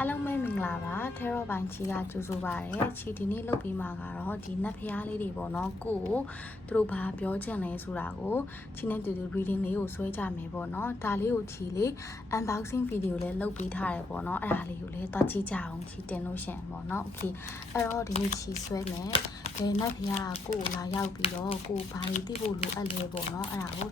အားလုံးပဲမင်္ဂလာပါထဲရောပိုင်ချီကကြိုဆိုပါရစေချီဒီနေ့လုပ်ပြီးမှာကတော့ဒီနတ်ဖျားလေးတွေပေါ့နော်ကိုကိုသူတို့ဘာပြောချင်လဲဆိုတာကိုချီနဲ့တူတူ reading လေးကိုဆွဲကြမယ်ပေါ့နော်ဒါလေးကိုချီလေး unboxing video လေးလုပ်ပေးထားတယ်ပေါ့နော်အဲ့ဒါလေးကိုလည်းသွားကြည့်ကြအောင်ချီတင်လို့ရှရင်ပေါ့နော် okay အဲ့တော့ဒီနေ့ချီဆွဲမယ်ဘယ်နတ်ဖျားကကိုကိုလာရောက်ပြီးတော့ကိုဘာတွေသိဖို့လိုအပ်လဲပေါ့နော်အဲ့ဒါကို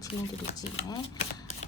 ချီနဲ့တူတူကြည့်မယ်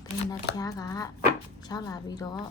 ဘယ်နတ်ဖျားကရောက်လာပြီးတော့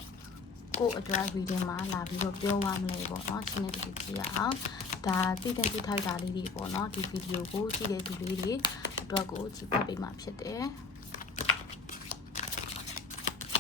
ကို့အတွက် reading မှာလာပြီးတော့ပြောသွားမလဲပေါ့နော်ရှင်းနေတူကြည့်ရအောင်ဒါသိတဲ့သိထိုက်တာလေးတွေပေါ့နော်ဒီဗီဒီယိုကိုကြည့်တဲ့သူလေးတွေအတွက်ကိုကြည့်ပတ်ပေးမှာဖြစ်တယ်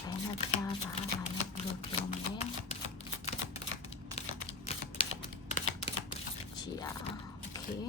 ဘယ်နဲ့ပြားပါလာလဲပြီးတော့ပြောမယ်ကြည့်ရအောင် okay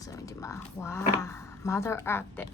ဆိုရင်ဒီမှာ wow mother earth တဲ့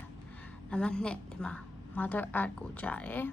နံပါတ်2ဒီမှာ mother earth ကိုကြားတယ်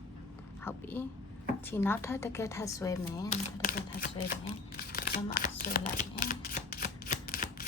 ဟုတ်ပြီ ချီနောက်ထပ်တစ်ကက်ထပ်ဆွဲမယ်နောက်ထပ်တစ်ကက်ထပ်ဆွဲမယ်ဆက်မဆွဲလိုက်မယ်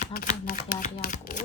နောက်ထပ်နှစ်ပြားတစ်ယောက်ကို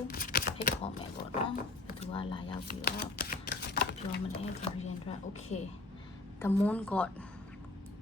ဖိတ်ခေါ်မယ်ပေါ့နော်ဘယ်သူကလာရောက်ပြီးတော့ပြောမလဲဒီဗီဒီယိုအတွက် okay the moon god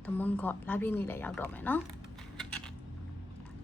the moon god လာပြီးနေလည်းရောက်တော့မယ်နော်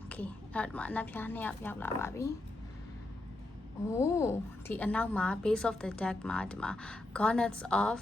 okay အဲ့ဒါမှနှစ်ပြားနှစ်ယောက်ရောက်လာပါပြီโอ้ဒီအနောက်မှာ base of the deck မှာဒီမှာ goddess of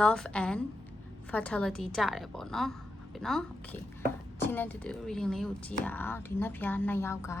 love and fertility ကြတယ်ပေါ့နော်ဟုတ်ပြီနော် okay ချင်းတဲ့တူတူ reading လေးကိုကြည့်ရအောင်ဒီနှစ်ဖျားနှစ်ယောက်က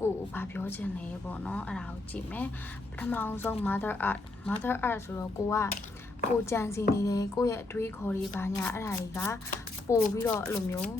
ကိုကိုဘာပြောချင်လဲပေါ့နော်အဲ့ဒါကိုကြည့်မယ်ပထမအောင်ဆုံး mother art mother art ဆိုတော့ကိုကကိုကြံစီနေတယ်ကိုရဲ့အတွေးခေါ်တွေဘာညာအဲ့ဒါတွေက ပို့ပြီးတော့အဲ့လိုမျိုး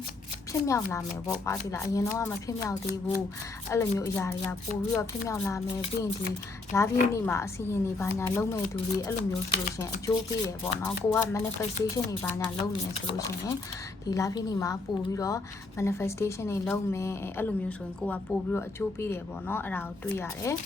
ဖြစ်မြောက်လာမယ်ပေါ့ကွာဒီလားအရင်တော့ကမဖြစ်မြောက်သေးဘူးအဲ့လိုမျိုးအရာတွေကပို့ပြီးတော့ဖြစ်မြောက်လာမယ်ပြီးရင်ဒီလာပြည့်နေ့မှာအစီရင်တွေဘာညာလုံးမဲ့သူတွေအဲ့လိုမျိုးဆိုလို့ရှိရင်အကျိုးပေးတယ်ပေါ့နော်ကိုက manifestation တွေဘာညာလုပ်နေဆိုလို့ရှိရင်ဒီလာပြည့်နေ့မှာပို့ပြီးတော့ manifestation တွေလုပ်မယ်အဲ့လိုမျိုးဆိုရင်ကိုကပို့ပြီးတော့အကျိုးပေးတယ်ပေါ့နော်အဲ့ဒါကိုတွေ့ရတယ်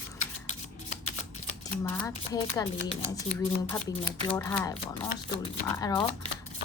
ဒီမှာဖဲကက်လေးနဲ့ချီ reading ဖတ်ပြီးမှပြောထားရပေါ့နော် story မှာအဲ့တော့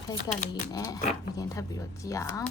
ဖဲကက်လေးနဲ့ reading ထပ်ပြီးတော့ကြည့်ရအောင်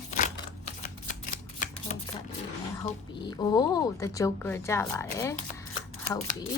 ဖဲကက်လေးနဲ့ဟုတ်ပြီ။ Oh the joker ကြလာတယ်။ဟုတ်ပြီ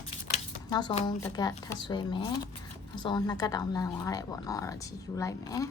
။နောက်ဆုံးတကက်ထပ်ဆွဲမယ်။နောက်ဆုံးနှစ်ကက်တောင်လန်သွားတယ်ပေါ့နော်။အဲ့တော့ချီယူလိုက်မယ်။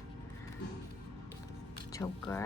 joker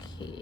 okay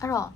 အဲ့တော့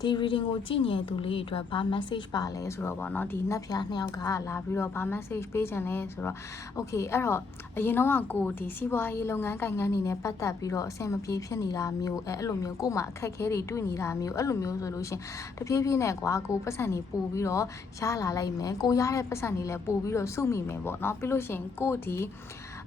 ဒီ reading ကိုကြည့်နေတဲ့သူလေးတွေအတွက်ဘာ message ပါလဲဆိုတော့ဗောနော်ဒီနှစ်ဖျားနှစ်ယောက်ကလာပြီးတော့ဘာ message ပေးချင်လဲဆိုတော့ okay အဲ့တော့အရင်တော့ကကိုဒီစီးပွားရေးလုပ်ငန်းကိုင်ငန်းနေနဲ့ပတ်သက်ပြီးတော့အဆင်မပြေဖြစ်နေတာမျိုးအဲအဲ့လိုမျိုးကို့မှာအခက်အခဲတွေတွေ့နေတာမျိုးအဲ့လိုမျိုးဆိုလို့ရှင်တဖြည်းဖြည်းနဲ့ကွာကိုပတ်စံတွေပို့ပြီးတော့ရလာလိုက်မယ်ကိုရတဲ့ပတ်စံတွေလည်းပို့ပြီးတော့စုမိမယ်ပေါ့နော်ပြီးလို့ရှင်ကိုဒီ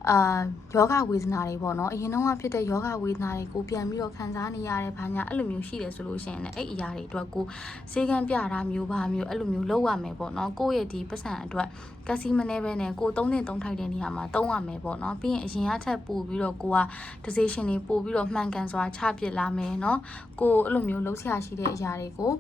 အာယောဂဝေဒနာတွေပေါ့နော်အရင်တော့ကဖြစ်တဲ့ယောဂဝေဒနာတွေကိုပြန်ပြီးတော့ခံစားနေရတဲ့ဘာညာအဲ့လိုမျိုးရှိတယ်ဆိုလို့ရှိရင်လည်းအဲ့အရာတွေအတွက်ကိုစေကံပြတာမျိုးဘာမျိုးအဲ့လိုမျိုးလုပ်ရမယ်ပေါ့နော်ကိုယ့်ရဲ့ဒီပတ်စံအတွက်ကစီမနေပဲနဲ့ကိုသုံးတင်သုံးထိုက်တဲ့နေရာမှာသုံးရမယ်ပေါ့နော်ပြီးရင်အရင်ကထက်ပို့ပြီးတော့ကိုက decision တွေပို့ပြီးတော့မှန်ကန်စွာချပစ်လာမယ်နော်ကိုအဲ့လိုမျိုးလှုပ်ရှားရှိတဲ့အရာတွေကို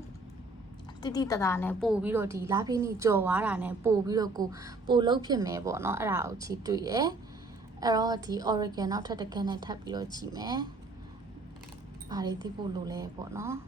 တိတိတတာနဲ့ပို့ပြီးတော့ဒီလာဖိနီကြော်သွားတာနဲ့ပို့ပြီးတော့ကိုပို့လုပ်ဖြစ်မယ်ပေါ့နော်အဲ့ဒါကိုချီတွေ့တယ် အဲ့တော့ဒီ Oregon နောက်ထပ်တစ်ခါနဲ့ထပ်ပြီးတော့ကြည့်မယ်။ဘာတွေသိဖို့လိုလဲပေါ့နော်။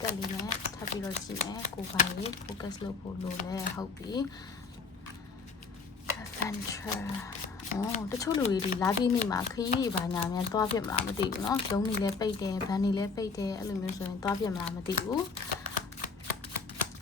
တက်လေးနဲ့ထပ်ပြီးတော့ကြည့်မယ်။ကိုဘာတွေ focus လုပ်ဖို့လိုလဲဟုတ်ပြီ။ adventure အော်တချို့လူတွေဒီလာပြည့်နေ့မှာခရီးတွေဘာညာများသွားပြစ်မလားမသိဘူးเนาะ။ရုံးနေလဲပိတ်တယ်၊ဘန်နေလဲပိတ်တယ်အဲ့လိုမျိုးဆိုရင်သွားပြစ်မလားမသိဘူး။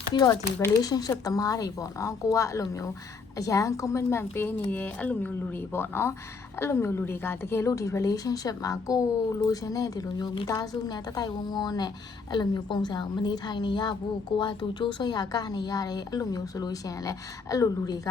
ပြီးတော့ဒီ relationship သမားတွေပေါ့နော်ကိုကအဲ့လိုမျိုး အရန် commitment ပေးနေတဲ့အဲ့လိုမျိုးလူတွေပေါ့နော်အဲ့လိုမျိုးလူတွေကတကယ်လို့ဒီ relationship မှာကိုလိုချင်တဲ့ဒီလိုမျိုးမိသားစုနဲ့တတိုက်ဝန်းဝန်းနဲ့အဲ့လိုမျိုးပုံစံကိုမနေထိုင်နေရဘူးကိုကသူကြိုးဆွဲရကနေရတယ်အဲ့လိုမျိုးဆိုလို့ရှိရင်လည်းအဲ့လိုလူတွေက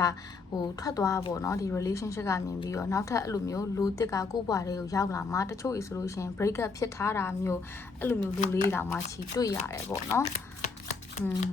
ဟိုထွက်သွားပေါ့နော်ဒီ relationship ကမြင်ပြီးတော့နောက်ထပ်အဲ့လိုမျိုးလူတစ်ကကိုယ့်ဘွားတွေကိုရောက်လာမှတချို့ ý ဆိုလို့ရှိရင် break up ဖြစ်ထားတာမျိုးအဲ့လိုမျိုးလူလေးတောင်မှချီတွေ့ရတယ်ပေါ့နော်อืม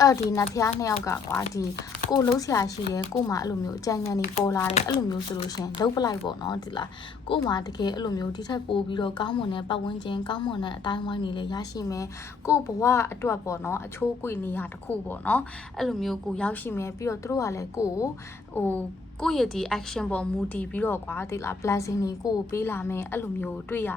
အဲ့ဒီနတ်ဖျားနှစ်ယောက်ကကွာဒီ ကိုလုံးဆရာရှိတယ်ကိုမှအဲ့လိုမျိုးအကြံဉာဏ်တွေပေါ်လာတယ်အဲ့လိုမျိုးဆိုလို့ရှင်လုံးပလိုက်ပေါ့နော်ဒီလားကိုမှတကယ်အဲ့လိုမျိုးဒီထက်ပိုပြီးတော့ကောင်းမွန်တဲ့ပတ်ဝန်းကျင်ကောင်းမွန်တဲ့အတိုင်းဝိုင်းတွေလည်းရရှိမယ်ကိုဘဝအတွက်ပေါ့နော်အချိုးကွေနေရတခုပေါ့နော်အဲ့လိုမျိုးကိုရောက်ရှိမယ်ပြီးတော့သူတို့ကလည်းကိုကိုဟို ကိုယ့်ရဲ့ဒီ action ပေါ်မူတည်ပြီးတော့ကွာဒီလား blessing တွေကိုပေးလာမယ်အဲ့လိုမျိုးတွေ့ရ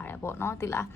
တယ်ပေါ့နော်ဒီလား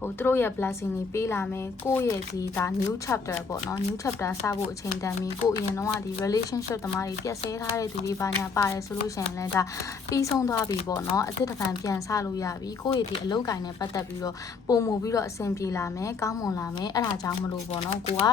ဟိုသူတို့ရဲ့ blessing တွေပေးလာမယ်ကိုယ့်ရဲ့ဒီဒါ new chapter ပေါ့နော် new chapter စဖို့အချိန်တန်ပြီကိုယ့်အရင်တော့ကဒီ relationship တမားတွေပြည့်စဲထားတဲ့သူတွေဘာညာပါတယ်ဆိုလို့ရှိရင်လည်းဒါပြီးဆုံးသွားပြီပေါ့နော်အသစ်တစ်ဖန်ပြန်ဆလို့ရပြီကိုယ့်ရဲ့ဒီအလုပ်ကိုင်နဲ့ပတ်သက်ပြီးတော့ပုံမှုပြီးတော့အဆင်ပြေလာမယ်ကောင်းမွန်လာမယ်အဲ့ဒါကြောင့်မလို့ပေါ့နော်ကိုက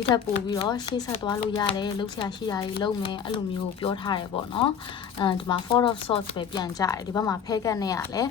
ဒီထက်ပိုပြီးတော့ရှေ့ဆက်သွားလို့ရတယ်လှုပ်ရှားရှိတာတွေလုပ်မယ်အဲ့လိုမျိုးပြောထားတယ်ပေါ့နော်အဲဒီမှာ four of swords ပဲပြန်ကြတယ်ဒီဘက်မှာဖဲကတ်နဲ့ရလဲ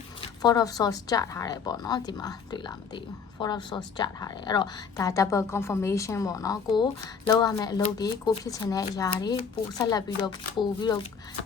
four of swords ကြထားတယ်ပေါ့နော်ဒီမှာတွေ့လားမသိဘူး four of swords ကြထားတယ်အဲ့တော့ဒါ double confirmation ပေါ့နော်ကိုလောက်ရမယ့်အလုပ်တွေကိုဖြစ်ချင်တဲ့အရာတွေပို့ဆက်လက်ပြီးတော့ပို့ပြီးတော့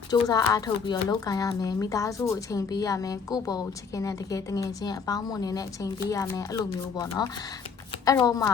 စူးစမ်းအားထုတ်ပြီးတော့လုပ်ကိုင်ရမယ်မိသားစုကိုအချိန်ပေးရမယ်ကိုယ့်ဘောကိုချစ်ခင်တဲ့တကယ်တငယ်ချင်းအပေါင်းအမွန်နေတဲ့အချိန်ပေးရမယ်အဲ့လိုမျိုးပေါ့နော်အဲ့တော့မှ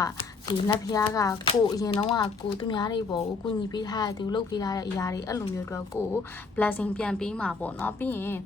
ဒီနတ်ဖျားကကိုအရင်တော့ကကိုသူများတွေပေါ့ကိုကူညီပေးထားတဲ့သူလုပ်ပေးထားတဲ့အရာတွေအဲ့လိုမျိုးတော့ကို blessing ပြန်ပေးမှာပေါ့နော်ပြီးရင်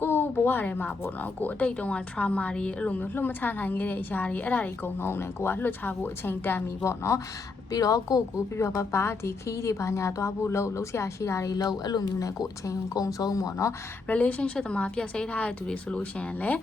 ကိုဘဝထဲမှာပေါ့နော်ကိုအတိတ်တုန်းက trauma တွေအဲ့လိုမျိုးလှုပ်မချနိုင်ခဲ့တဲ့အရာတွေအဲ့ဒါတွေအကုန်လုံးလည်းကိုကလွတ်ချဖို့အချိန်တန်ပြီပေါ့နော်ပြီးတော့ကိုကိုပြပြပပဒီခီးတွေဘာညာသွားဖို့လှုပ်လှုပ်ရှားရှိတာတွေလှုပ်အဲ့လိုမျိုးနဲ့ကိုအချိန်ကိုကုန်ဆုံးပေါ့နော် relationship တမှာပြည့်စဲထားတဲ့သူတွေဆိုလို့ရှိရင်လည်း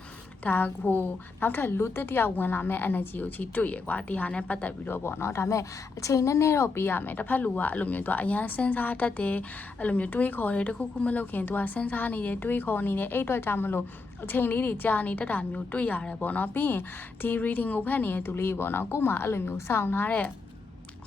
ဒါဟိုနောက်ထပ်လူတစ်တယောက်ဝင်လာမဲ့ energy ကိုကြီးတွေ့ရကွာဒီဟာနဲ့ပတ်သက်ပြီးတော့ပေါ့နော်ဒါပေမဲ့အချိန်နည်းနည်းတော့ပေးရမယ်တစ်ဖက်လူကအဲ့လိုမျိုးသူကအရန်စဉ်းစားတတ်တယ်အဲ့လိုမျိုးတွေးခေါ်တယ်တခုခုမလုပ်ခင်သူကစဉ်းစားနေတယ်တွေးခေါ်နေတယ်အဲ့အတွက်ကြောင့်မလို့အချိန်လေးတွေကြာနေတတ်တာမျိုးတွေ့ရတယ်ပေါ့နော်ပြီးရင်ဒီ reading ကိုဖတ်နေတဲ့သူလေးပေါ့နော်ကို့မှာအဲ့လိုမျိုးစောင့်ထားတဲ့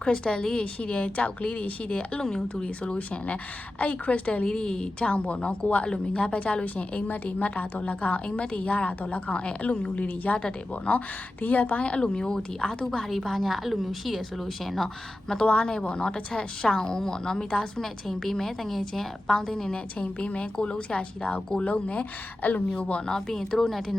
crystal လေးတွေရှိတယ်ကြောက်ကလေးတွေရှိတယ်အဲ့လိုမျိုးသူတွေဆိုလို့ရှိရင်လည်းအဲ့ဒီ crystal လေးတွေကြောင့်ပေါ့နော်ကိုကအဲ့လိုမျိုးညဘက်ကြလို့ရှိရင်အိမ်မက်တွေမှတ်တာတော့လက်ကောင်အိမ်မက်တွေရတာတော့လက်ကောင်အဲ့အဲ့လိုမျိုးလေးတွေရတတ်တယ်ပေါ့နော်ဒီရက်ပိုင်းအဲ့လိုမျိုးဒီအာသူဘာတွေဘာညာအဲ့လိုမျိုးရှိတယ်ဆိုလို့ရှိရင်တော့မသွားနဲ့ပေါ့နော်တစ်ချက်ရှောင်အောင်ပေါ့နော်မိသားစုနဲ့အချိန်ပေးမယ်တငယ်ချင်းအပေါင်းအသင်းတွေနဲ့အချိန်ပေးမယ်ကိုလုံးဆရာရှိတာကိုကိုလုံးမယ်အဲ့လိုမျိုးပေါ့နော်ပြီးရင်သူတို့နဲ့ဒင်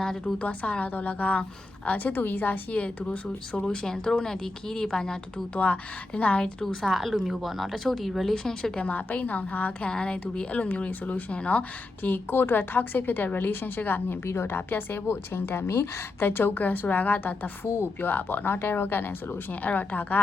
နာတူတူသွားစားတာတော့လက်ကောင် အာချစ်သူကြီးစားရှိရဲ့သူတို့ဆိုဆိုလို့ရှိရင်သူတို့နဲ့ဒီခီးတွေဘာညာတူတူသွားဒင်နာတွေတူတူစားအဲ့လိုမျိုးပေါ့နော်တချို့ဒီ relationship ထဲမှာပိတ်နှောင်ထားခံရတဲ့သူတွေအဲ့လိုမျိုးတွေဆိုလို့ရှိရင်တော့ဒီကိုယ့်အတွက် toxic ဖြစ်တဲ့ relationship ကမြင်ပြီးတော့ဒါပြတ်ဆဲဖို့အချိန်တန်ပြီ the joker ဆိုတာကဒါ the fool ကိုပြောတာပေါ့နော် tarot card နဲ့ဆိုလို့ရှိရင်အဲ့တော့ဒါက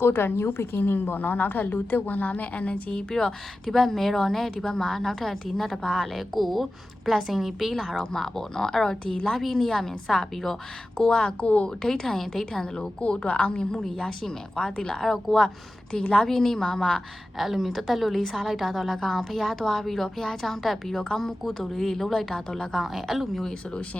ကိုယ့်အတွက် new beginning ပေါ့နော်နောက်ထပ်လူသစ်ဝင်လာမဲ့ energy ပြီးတော့ဒီဘက်မဲတော်နဲ့ဒီဘက်မှာနောက်ထပ်ဒီနတ်တစ်ပါးကလည်းကိုယ် blessing တွေပေးလာတော့မှာပေါ့နော်အဲ့တော့ဒီလာပြီးနေရမြင်စပြီးတော့ကိုကကိုဒိဋ္ဌံရင်ဒိဋ္ဌံသလိုကိုအတွက်အောင်မြင်မှုတွေရရှိမယ်ကွာသိလားအဲ့တော့ကိုကဒီလာပြီးနေမှာမှအဲ့လိုမျိုးတက်တက်လွတ်လေးစားလိုက်တာတော့လည်းကောင်းဖျားသွားပြီးတော့ဖျားချောင်းတက်ပြီးတော့ကောင်းမှုကုသိုလ်လေးတွေလုပ်လိုက်တာတော့လည်းကောင်းအဲ့အဲ့လိုမျိုးကြီးဆိုလို့ရှိ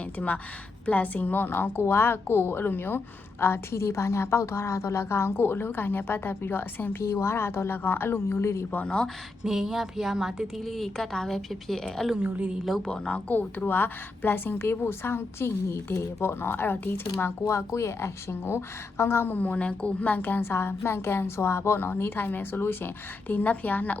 ရင်ဒီမှာ blessing ပေါ့နော်ကိုကကိုအဲ့လိုမျိုးအာထီဒီဘာညာပောက်သွားတာတော့လည်းကောင်းကိုအလုပ်ကိုင်းနဲ့ပတ်သက်ပြီးတော့အဆင်ပြေသွားတာတော့လည်းကောင်းအဲ့လိုမျိုးလေးတွေပေါ့နော်နေရဖះမှာတတိလေးတွေကတ်တာပဲဖြစ်ဖြစ်အဲ့အဲ့လိုမျိုးလေးတွေလုပ်ပေါ့နော်ကိုသူတို့က blessing ပေးဖို့စောင့်ကြည့်နေတယ်ပေါ့နော်အဲ့တော့ဒီအချိန်မှာကိုကကိုယ့်ရဲ့ action ကိုကောင်းကောင်းမွန်မွန်နဲ့ကိုမှန်ကန်စွာမှန်ကန်စွာပေါ့နော်နေထိုင်မယ်ဆိုလို့ရှင်ဒီနတ်ဖះနှစ်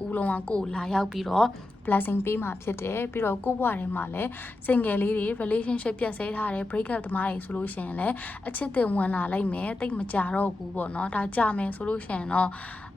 ဦးလုံးကကိုလာရောက်ပြီးတော့ blessing ပေးမှာဖြစ်တယ်ပြီးတော့ကိုယ့်ဘဝထဲမှာလည်း single လေးတွေ relationship ပြတ်ဆဲထားတဲ့ break up သမားတွေဆိုလို့ရှိရင်လည်းအချစ်တင်ဝင်လာလိုက်မယ်တိတ်မကြတော့ဘူးပေါ့နော်ဒါကြမယ်ဆိုလို့ရှိရင်တော့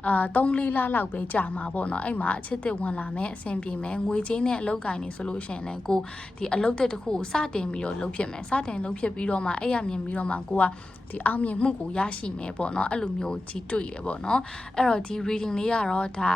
အာ3လေးလလောက်ပဲကြာမှာပေါ့နော်အဲ့မှာအချစ်တစ်ဝင်လာမယ်အဆင်ပြေမယ်ငွေချင်းနဲ့အလုပ်ကိုင်နေဆိုလို့ရှိရင်လည်းကိုဒီအလုပ်တစ်တစ်ခုကိုစတင်ပြီးတော့လုပ်ဖြစ်မယ်စတင်လုပ်ဖြစ်ပြီးတော့မှအဲ့ရမြင်ပြီးတော့မှကိုကဒီအောင်မြင်မှုကိုရရှိမယ်ပေါ့နော်အဲ့လိုမျိုးကြီးတွေ့ရပေါ့နော်အဲ့တော့ဒီ reading လေးကတော့ဒါ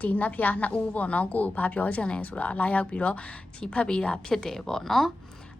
ဒီနတ်ဖျားနှစ်ဦးပေါ့နော်ကိုကိုဘာပြောချင်လဲဆိုတာလာရောက်ပြီးတော့ဒီဖတ်ပေးတာဖြစ်တယ်ပေါ့နော်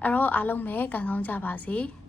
အဲ့တော့အားလုံးပဲကံကောင်းကြပါစေ။